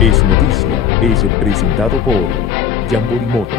Es noticia, es presentado por Jamborimoto,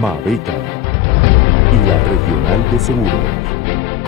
Mabeca y la Regional de Seguros.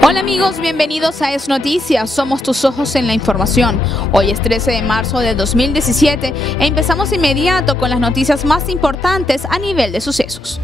Hola amigos, bienvenidos a Es Noticias, somos tus ojos en la información. Hoy es 13 de marzo de 2017 e empezamos inmediato con las noticias más importantes a nivel de sucesos.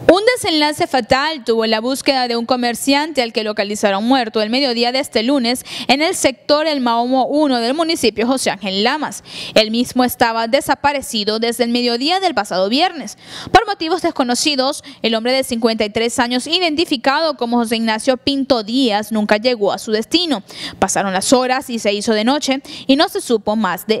Un desenlace fatal tuvo la búsqueda de un comerciante al que localizaron muerto el mediodía de este lunes en el sector El Mahomo 1 del municipio José Ángel Lamas. El mismo estaba desaparecido desde el mediodía del pasado viernes. Por motivos desconocidos, el hombre de 53 años identificado como José Ignacio Pinto Díaz nunca llegó a su destino. Pasaron las horas y se hizo de noche y no se supo más de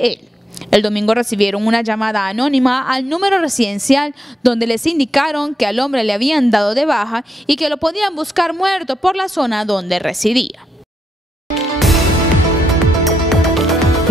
él. El domingo recibieron una llamada anónima al número residencial donde les indicaron que al hombre le habían dado de baja y que lo podían buscar muerto por la zona donde residía.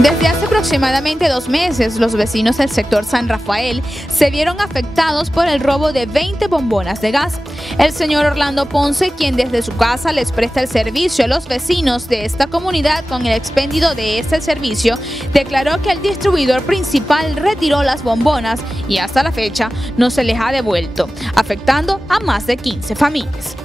Desde hace aproximadamente dos meses, los vecinos del sector San Rafael se vieron afectados por el robo de 20 bombonas de gas. El señor Orlando Ponce, quien desde su casa les presta el servicio a los vecinos de esta comunidad con el expendido de este servicio, declaró que el distribuidor principal retiró las bombonas y hasta la fecha no se les ha devuelto, afectando a más de 15 familias.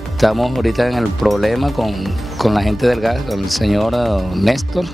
Estamos ahorita en el problema con, con la gente del gas, con el señor eh, Néstor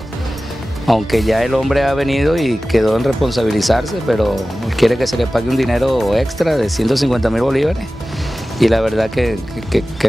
aunque ya el hombre ha venido y quedó en responsabilizarse, pero quiere que se le pague un dinero extra de 150 mil bolívares. Y la verdad que,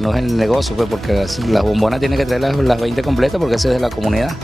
no es el negocio, pues, porque las, bombonas tienen que traer las, las 20 completas porque ese es de la comunidad.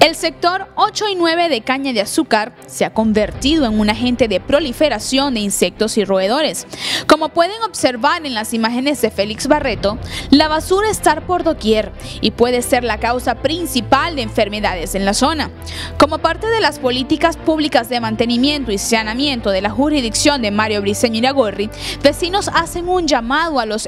El sector 8 y 9 de caña de azúcar se ha convertido en un agente de proliferación de insectos y roedores. Como pueden observar en las imágenes de Félix Barreto, la basura está por doquier y puede ser la causa principal de enfermedades en la zona. Como parte de las políticas públicas de mantenimiento y saneamiento de la jurisdicción de Mario Briceño Iragorri, vecinos hacen un llamado a los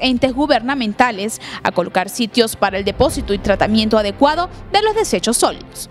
entes gubernamentales a colocar sitios para el depósito y tratamiento adecuado de los desechos sólidos.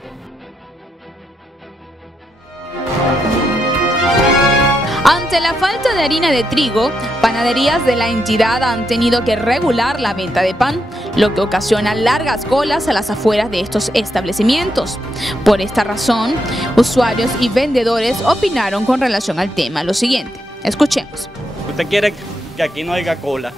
Ante la falta de harina de trigo, panaderías de la entidad han tenido que regular la venta de pan, lo que ocasiona largas colas a las afueras de estos establecimientos. Por esta razón, usuarios y vendedores opinaron con relación al tema lo siguiente. Escuchemos. ¿Usted quiere que aquí no haya cola?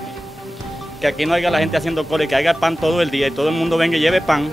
Que aquí no haya la gente haciendo cola y que haya pan todo el día y todo el mundo venga y lleve pan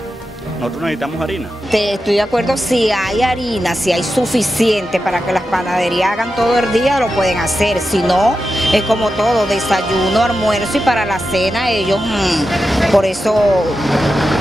nosotros necesitamos harina. estoy de acuerdo, si hay harina, si hay suficiente para que las panaderías hagan todo el día, lo pueden hacer. Si no, es como todo, desayuno, almuerzo y para la cena ellos, mm, por eso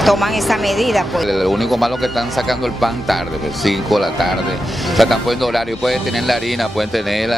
toman esa medida. Pues. Lo único malo que están sacando el pan tarde, 5 pues, de la tarde. O sea, están poniendo horario, pueden tener la harina, pueden tener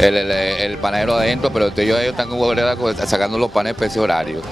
el, panadero adentro, pero ellos, están sacando los panes para ese horario.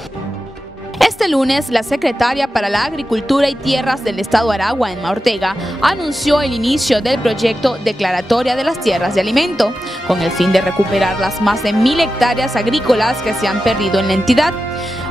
Este lunes, la secretaria para la Agricultura y Tierras del Estado Aragua, Emma Ortega, anunció el inicio del proyecto Declaratoria de las Tierras de Alimento, con el fin de recuperar las más de mil hectáreas agrícolas que se han perdido en la entidad.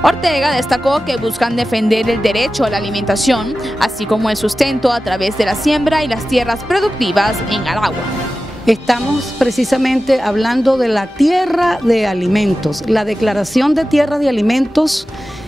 Ortega destacó que buscan defender el derecho a la alimentación, así como el sustento a través de la siembra y las tierras productivas en Aragua. Estamos precisamente hablando de la tierra de alimentos, la declaración de tierra de alimentos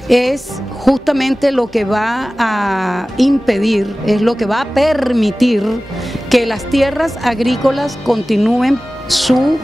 es justamente lo que va a impedir, es lo que va a permitir que las tierras agrícolas continúen su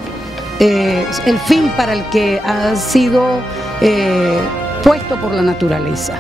eh, el fin para el que ha sido eh, puesto por la naturaleza.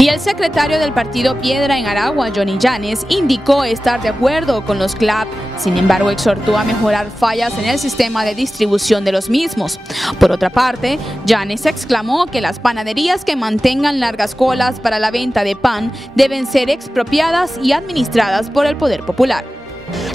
Y el secretario del partido Piedra en Aragua, Johnny Llanes, indicó estar de acuerdo con los CLAP, sin embargo exhortó a mejorar fallas en el sistema de distribución de los mismos. Por otra parte, Llanes exclamó que las panaderías que mantengan largas colas para la venta de pan deben ser expropiadas y administradas por el Poder Popular.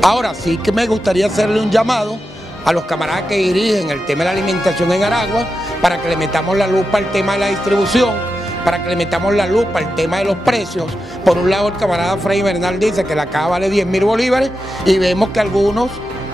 Ahora sí que me gustaría hacerle un llamado a los camaradas que dirigen el tema de la alimentación en Aragua para que le metamos la lupa al tema de la distribución para que le metamos la lupa al tema de los precios. Por un lado, el camarada Frei Bernal dice que la caja vale 10 mil bolívares y vemos que algunos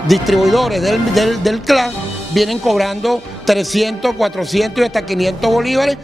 distribuidores del, del, del clan vienen cobrando 300, 400 y hasta 500 bolívares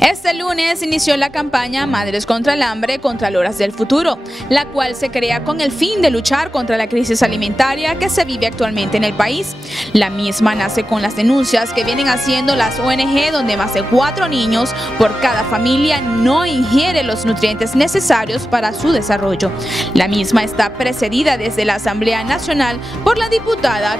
Este lunes inició la campaña Madres contra el Hambre contra Loras del Futuro, la cual se crea con el fin de luchar contra la crisis alimentaria que se vive actualmente en el país. La misma nace con las denuncias que vienen haciendo las ONG donde más de cuatro niños por cada familia no ingiere los nutrientes necesarios para su desarrollo. La misma está precedida desde la Asamblea Nacional por la diputada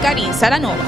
Karin Saranova.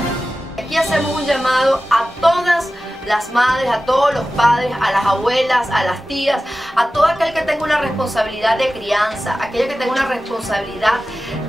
Aquí hacemos un llamado a todas las madres, a todos los padres, a las abuelas, a las tías, a todo aquel que tenga una responsabilidad de crianza, aquel que tenga una responsabilidad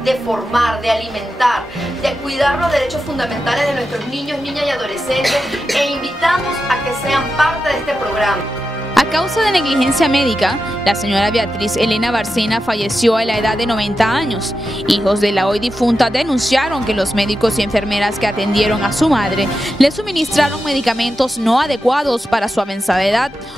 de formar, de alimentar, de cuidar los derechos fundamentales de nuestros niños, niñas y adolescentes e invitamos a que sean parte de este programa. A causa de negligencia médica, la señora Beatriz Elena Barcena falleció a la edad de 90 años. Hijos de la hoy difunta denunciaron que los médicos y enfermeras que atendieron a su madre le suministraron medicamentos no adecuados para su avanzada edad,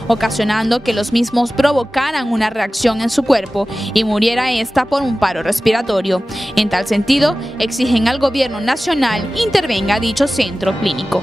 ocasionando que los mismos provocaran una reacción en su cuerpo y muriera esta por un paro respiratorio. En tal sentido, exigen al gobierno nacional intervenga dicho centro clínico.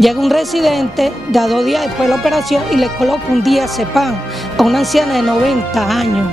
Llega un residente, da dos días después de la operación y le coloca un día cepam a una anciana de 90 años,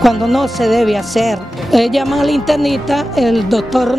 cuando no se debe hacer. Eh, llaman al internista, el doctor,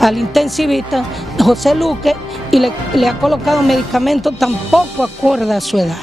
al intensivista, José Luque, y le, ha colocado medicamentos tampoco acorde a su edad,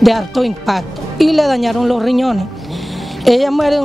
de alto impacto, y le dañaron los riñones. Ella muere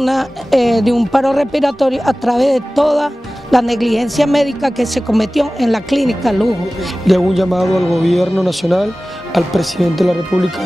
eh, de un paro respiratorio a través de toda la negligencia médica que se cometió en la clínica Lugo. Le un llamado al gobierno nacional, al presidente de la República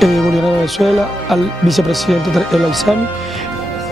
eh, Bolivariana de Venezuela, al vicepresidente El Aizami,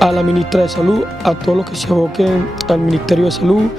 a la ministra de Salud, a todos los que se aboquen al Ministerio de Salud,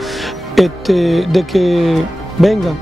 este, de que vengan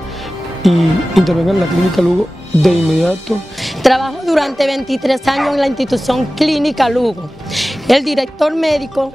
y intervengan en la clínica Lugo de inmediato. Trabajo durante 23 años en la institución Clínica Lugo. El director médico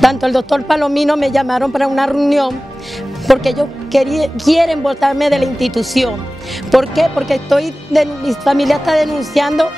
tanto el doctor Palomino me llamaron para una reunión porque ellos quieren votarme de la institución. ¿Por qué? Porque estoy, mi familia está denunciando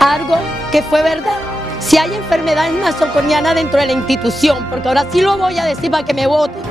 algo que fue verdad. Si hay enfermedades nasoconianas dentro de la institución, porque ahora sí lo voy a decir para que me voten.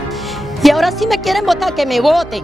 Y ahora sí me quieren votar, que me voten.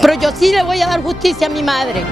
Pero yo sí le voy a dar justicia a mi madre.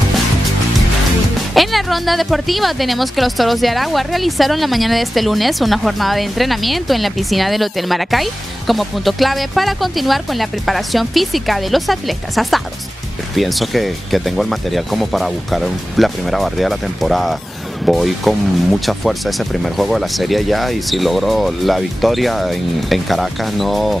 Ronda deportiva tenemos que los Toros de Aragua realizaron la mañana de este lunes una jornada de entrenamiento en la piscina del Hotel Maracay como punto clave para continuar con la preparación física de los atletas asados. Pienso que, tengo el material como para buscar la primera barrida de la temporada. Voy con mucha fuerza ese primer juego de la serie ya y si logro la victoria en, Caracas no,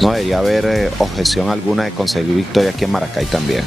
no debería haber eh, objeción alguna de conseguir victoria aquí en Maracay también.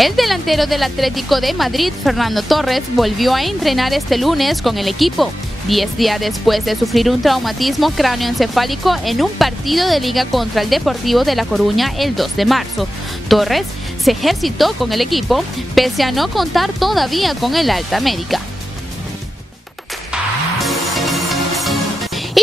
El delantero del Atlético de Madrid, Fernando Torres, volvió a entrenar este lunes con el equipo, diez días después de sufrir un traumatismo cráneoencefálico en un partido de liga contra el Deportivo de La Coruña el 2 de marzo. Torres se ejercitó con el equipo, pese a no contar todavía con el alta médica.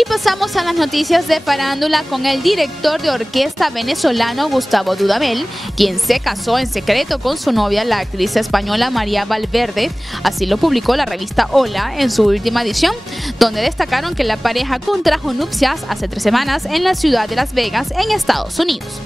Y pasamos a las noticias de farándula con el director de orquesta venezolano Gustavo Dudamel, quien se casó en secreto con su novia, la actriz española María Valverde. Así lo publicó la revista Hola en su última edición, donde destacaron que la pareja contrajo nupcias hace tres semanas en la ciudad de Las Vegas, en Estados Unidos.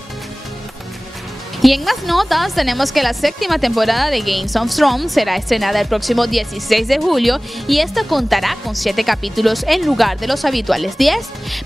Y en más notas tenemos que la séptima temporada de Games of Thrones será estrenada el próximo 16 de julio y esta contará con 7 capítulos en lugar de los habituales 10.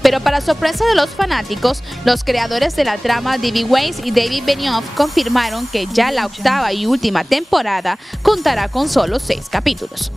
Pero para sorpresa de los fanáticos, los creadores de la trama David Weiss y David Benioff confirmaron que ya la octava y última temporada contará con solo 6 capítulos.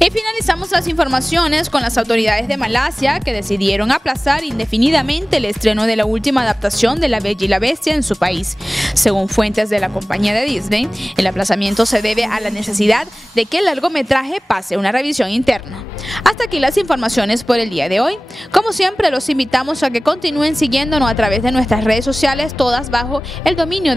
Y finalizamos las informaciones con las autoridades de Malasia que decidieron aplazar indefinidamente el estreno de la última adaptación de La Bella y la Bestia en su país. Según fuentes de la compañía de Disney, el aplazamiento se debe a la necesidad de que el largometraje pase una revisión interna. Hasta aquí las informaciones por el día de hoy. Como siempre, los invitamos a que continúen siguiéndonos a través de nuestras redes sociales, todas bajo el dominio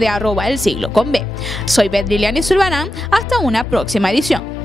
de arroba el siglo con B. Soy Beth Zurbarán. Hasta una próxima edición.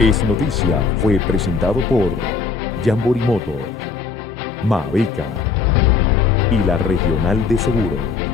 Es Noticia fue presentado por Jamborimoto, Mabeca y la Regional de Seguros.